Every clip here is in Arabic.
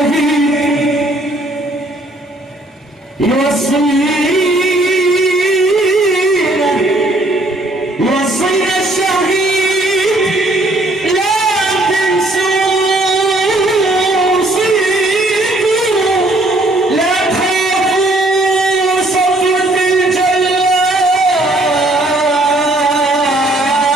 ہوگی یہ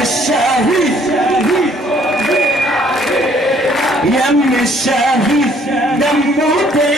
يم الشهيد يم الشهيد دموتين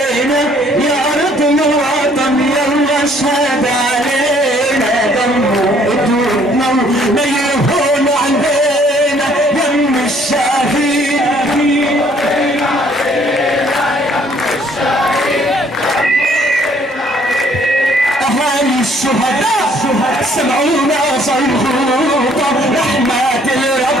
سمعونا صيحوطة رحمة الرب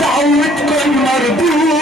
دعوتكم مربوطة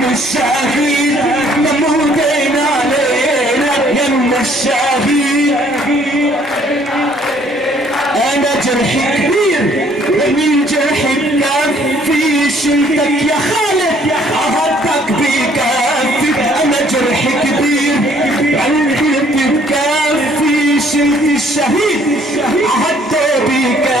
Картинка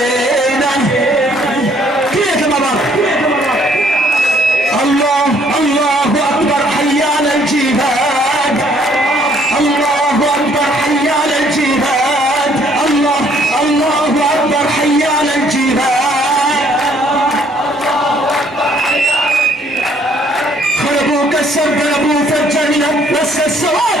كسر ضربوا فجرنا بس السواد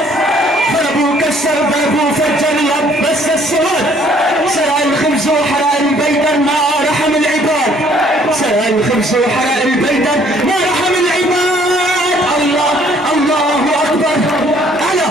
خربوا كسر ضربوا فجرنا بس السواد سرى الخبز وحرق البيدر ما رحم العباد. سرى الخبز وحرق البيدر ما رحم العباد. الله الله أكبر. أنا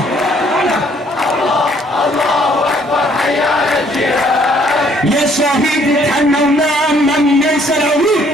يا شهيد تهنى ونام من ننسى العهود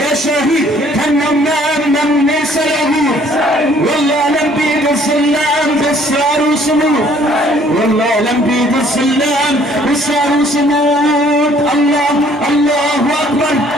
يا شهيد. بسرار وصمود والله لم بيد السلام بسرار وصمود الله الله الله